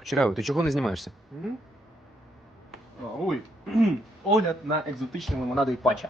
Кучерявий, ти чого не знімаєшся? Ой, огляд на екзотичні лимонади пача.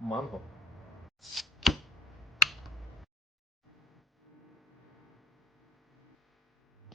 Манго.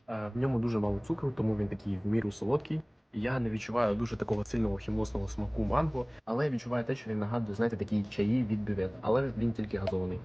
Е, В ньому дуже мало цукру, тому він такий в міру солодкий. Я не відчуваю дуже такого сильного хімосного смаку манго, але я відчуваю те, що він нагадує, знаєте, такі чаї від бювет, але він тільки газований.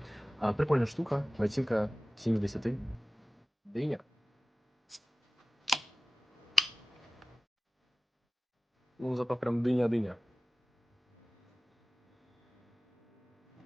Прикольна штука, оцінка 7 з 10. Диня. Ну, запах прям диня-диня.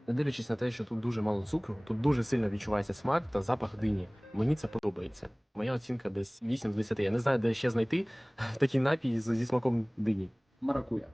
Не дивлячись на те, що тут дуже мало цукру, тут дуже сильно відчувається смак та запах дині. Мені це подобається. Моя оцінка десь 8 з 10. Я не знаю, де ще знайти такий напій зі смаком дині. Маракуя.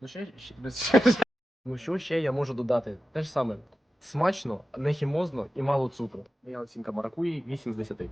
Ну, ще, ще, ну що ще я можу додати? Те ж саме. Смачно, не хімозно і мало цукру. Моя оцінка маракуї 8 з 10.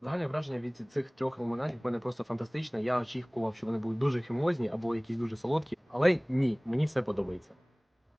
Загальне враження від цих трьох лимонадів в мене просто фантастичне. Я очікував, що вони будуть дуже хімозні або якісь дуже солодкі, але ні, мені все подобається.